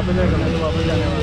वापस जाएगा मैं तो वापस जाने वाला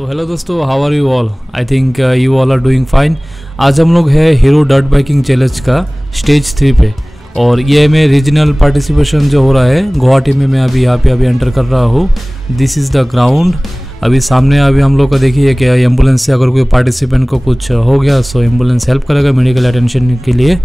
सो हेलो दोस्तों how are you all I think you all are doing fine आज हम लोग है हीरो डर्ट बाइकिंग चैलेंज का स्टेज थ्री पे। और ये में रीजनल पार्टिसिपेशन जो हो रहा है, गुवाहाटी में मैं अभी यहाँ पे अभी एंटर कर रहा हूँ। दिस इज़ द ग्राउंड अभी सामने अभी हम लोग का देखिए कि एंबुलेंस से अगर कोई पार्टिसिपेंट को कुछ हो गया सो एंबुलेंस हेल्प करेगा मेडिकल अटेंशन के लिए।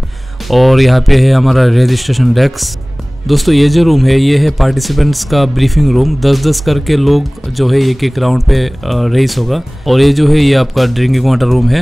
और यहाँ पे है हमारा रजिस्ट्रेशन डेस्क दोस्तों, ये जो रूम है, ये है पार्टिसिपेंट्स का ब्रीफिंग रूम दस दस करके लोग जो है, एक एक राउंड पे रेस होगा। और ये जो है, ये आपका ड्रिंकिंग वाटर रूम है।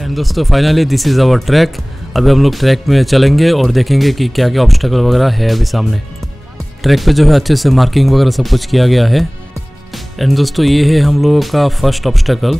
एंड दोस्तों finally this is our track अभी हम लोग ट्रैक में चलेंगे और देखेंगे कि क्या क्या ऑब्स्टेकल वगैरह है अभी सामने। ट्रैक पे जो है, अच्छे से मार्किंग वगैरह सब कुछ किया गया है। एंड दोस्तों, ये है हम लोगों का फ़र्स्ट ऑब्स्टेकल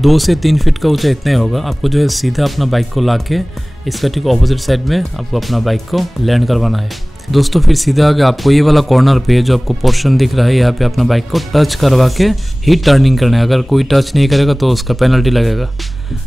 दो से तीन फीट का ऊँचा इतना ही होगा। आपको जो है, सीधा अपना बाइक को ला के इसका ठीक ऑपोजिट साइड में आपको अपना बाइक को लैंड करवाना है। दोस्तों, फिर सीधा आगे आपको ये वाला कॉर्नर पे जो आपको पोर्शन दिख रहा है, यहाँ पे अपना बाइक को टच करवा के ही टर्निंग करना है। अगर कोई टच नहीं करेगा तो उसका पेनल्टी लगेगा।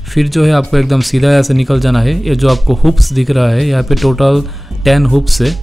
फिर जो है आपको एकदम सीधा ऐसे निकल जाना है। ये जो आपको हुप्स दिख रहा है, यहाँ पे टोटल टेन हुप्स है।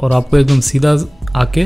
और आपको एकदम सीधा आके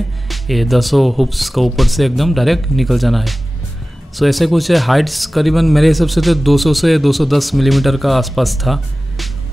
ये दसों हुप्स का ऊपर से एकदम डायरेक्ट निकल जाना है। सो ऐसे कुछ है हाइट्स करीबन मेरे हिसाब से तो 200 से 210 मिलीमीटर का आसपास था।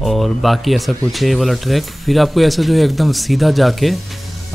और बाकी ऐसा कुछ है ये वाला ट्रैक फिर आपको ऐसा जो है एकदम सीधा जाके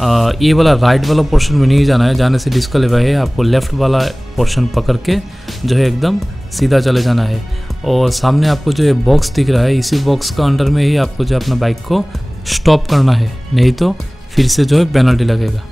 आ, ये वाला राइट वाला पोर्शन में नहीं जाना है जाने से डिस्कलेवाई है आपको लेफ़्ट वाला पोर्शन पकड़ के जो है एकदम सीधा चले जाना है। और सामने आपको जो ये बॉक्स दिख रहा है इसी बॉक्स का अंडर में ही आपको जो अपना बाइक को स्टॉप करना है। नहीं तो फिर से जो है पेनल्टी लगेगा।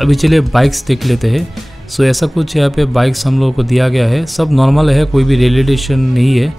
अभी चलिए बाइक्स देख लेते हैं। सो ऐसा कुछ यहाँ पे बाइक्स हम लोगों को दिया गया है। सब नॉर्मल है कोई भी रेलिडेशन नहीं है।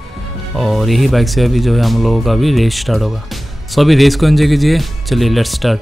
और यही बाइक से अभी जो है हम लोगों का अभी रेस स्टार्ट होगा। सो अभी रेस को एंजॉय कीजिए। चलिए लेट्स स्टार्ट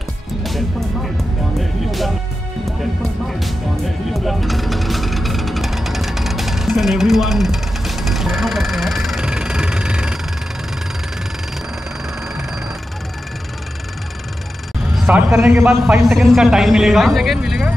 स्टार्ट करने के बाद फाइव सेकेंड का टाइम मिलेगा। सेकेंड मिलेगा।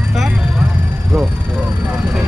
ब्रो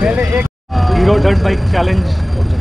पहले एक हीरो डर्ट बाइक चैलेंज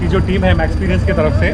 की जो टीम है एक्सपीरियंस की तरफ़ से।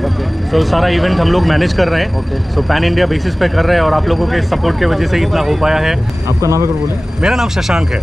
तो सारा इवेंट हम लोग मैनेज कर रहे हैं। सो पैन इंडिया बेसिस पे कर रहे हैं और आप लोगों के सपोर्ट की वजह से इतना हो पाया है। आपका नाम अगर बोले? मेरा नाम शशांक है।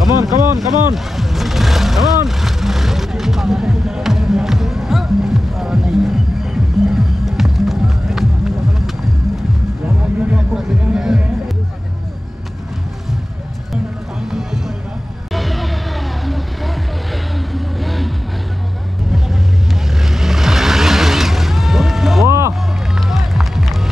Come on, come on, come on. Come on.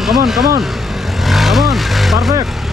On, come on, come on. Come on. Perfect.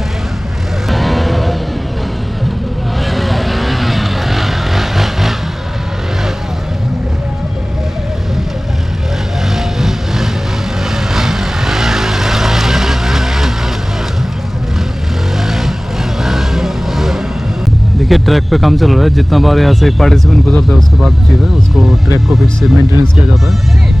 देखिए ट्रैक पे काम चल रहा है। जितना बार यहाँ से एक पार्टिसिपेंट गुजरता है, उसके बाद जो है, उसको ट्रैक को फिर से मेंटेनेंस किया जाता है।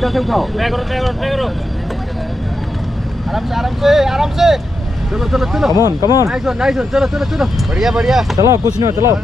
उल्टा से उठाओ आराम से आराम से आराम से। चलो चलो चलो। Come on come on nice one nice one चलो चलो चलो। बढ़िया बढ़िया। चलाओ कुछ नहीं हो है है।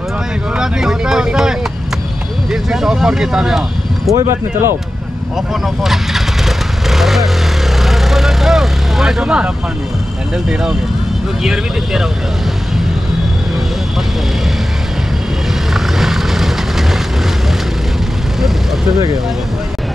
दिस इज़ ऑफ़ और किताब यहाँ कोई बात नहीं चलाओ। Off on off on handle दे रहा। होगे अच्छे से गया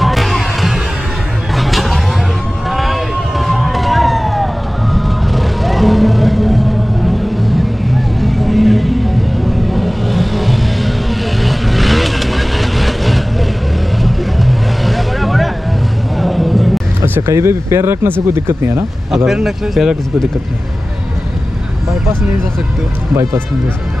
कहीं पे भी पैर रखने से कोई दिक्कत नहीं है ना? अगर पैर रखने से- पैर रखने से कोई दिक्कत नहीं बाईपास नहीं जा सकते बाईपास नहीं जा मार्शल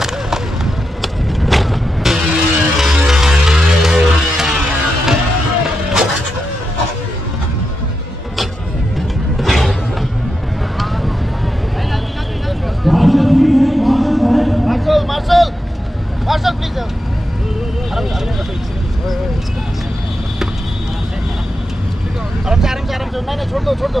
छोड़ दो छोड़ दो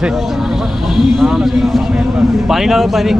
से पानी डालो पानी।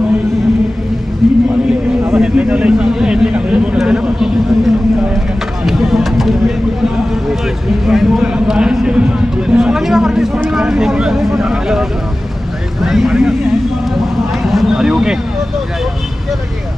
अरे ओके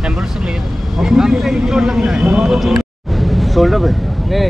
एंबुलेंस ले शोल्डर पे? नहीं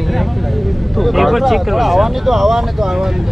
तो एक बार चेक करो हवा नहीं तो हवा नहीं तो हवा नहीं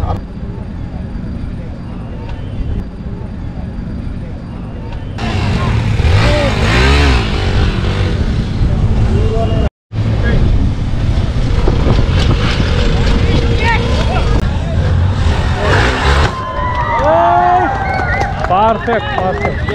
परफेक्ट परफेक्ट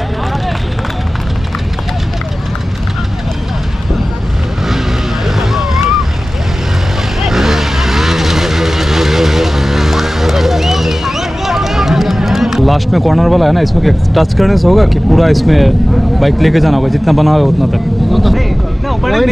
लास्ट में कॉर्नर वाला है ना इसमें क्या टच करने से होगा कि पूरा इसमें बाइक लेके जाना होगा? जितना बना होगा उतना तक।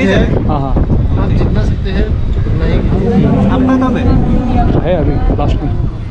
है। हाँ हाँ। आप जितना सकते हैं ही। है है अभी लास्ट में।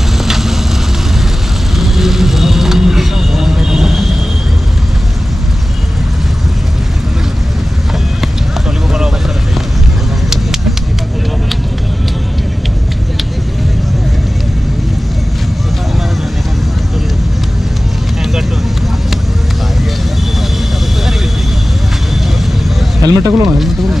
হেলমেটটা খুলো না হেলমেটটা খুলো না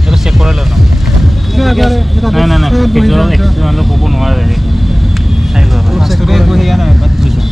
এটা চেক কৰাই লওঁ নাই নাই নাই সেইটো এক্সিডেণ্ট ক'ব নোৱাৰে চাই লোৱা বুজিছোঁ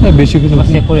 এ, বেছি কিছু চেক কৰি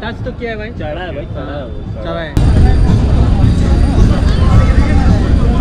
टच तो किया है भाई। चढ़ा है भाई चढ़ा है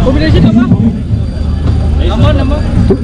कॉम्बिनेशन नंबर नंबर नंबर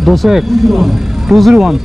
दो सौ एक। टू ज़ीरो वन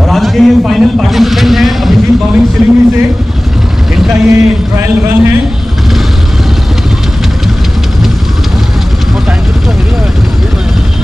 और आज के ये फाइनल पार्टिसिपेंट हैं अभिजीत भौमिक सिलीगुड़ी से। इनका ये ट्रायल रन है।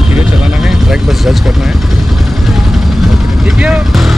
धीरे चलाना है ट्रैक बस जज करना है। ठीक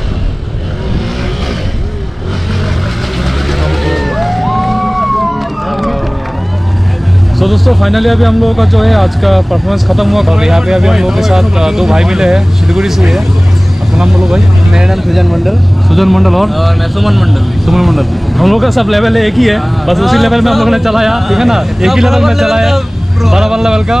दोस्तों फाइनली अभी हम लोगों का जो है आज का परफॉर्मेंस खत्म हुआ। और यहाँ पे अभी हम लोगों के साथ दो भाई मिले हैं सिलीगुड़ी से है अपना नाम बोलो भाई। मेरा नाम सुजन मंडल। सुजन मंडल और? मैं सुमन मंडल। सुमन मंडल। हम लोग का सब लेवल है एक ही है। हाँ, हाँ। बस उसी लेवल में हम लोगों ने चलाया ठीक है ना? एक ही लेवल में चलाया बड़ा बड़ा लेवल का।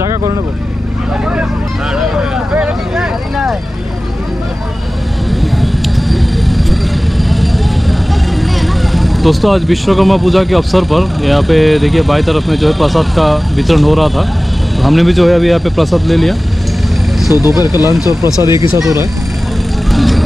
जगह करो ना दोस्तों, आज विश्वकर्मा पूजा के अवसर पर यहाँ पे देखिए बाई तरफ़ में जो है प्रसाद का वितरण हो रहा था। तो हमने भी जो है अभी यहाँ पे प्रसाद ले लिया। सो, दोपहर का लंच और प्रसाद एक ही साथ हो रहा है।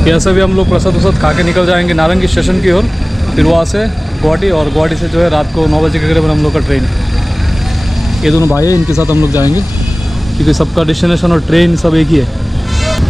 यहाँ भी हम लोग प्रसाद वसाद खा के निकल जाएँगे नारंगी स्टेशन की ओर। फिर वहाँ से गुवाहाटी और गुवाहाटी से जो है रात को नौ बजे के करीब हम लोग का ट्रेन ये दोनों भाई हैं, इनके साथ हम लोग जाएँगे। क्योंकि सबका डेस्टिनेशन और ट्रेन सब एक ही है।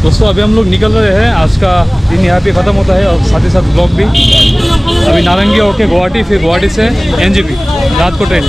दोस्तों, अभी हम लोग निकल रहे हैं। आज का दिन यहाँ पे ख़त्म होता है और साथ ही साथ ब्लॉक भी। अभी नारंगी होके गुवाहाटी, फिर गुवाहाटी से एनजीपी रात को ट्रेन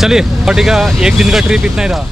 चलिए गुवाहाटी का एक दिन का ट्रिप इतना ही रहा।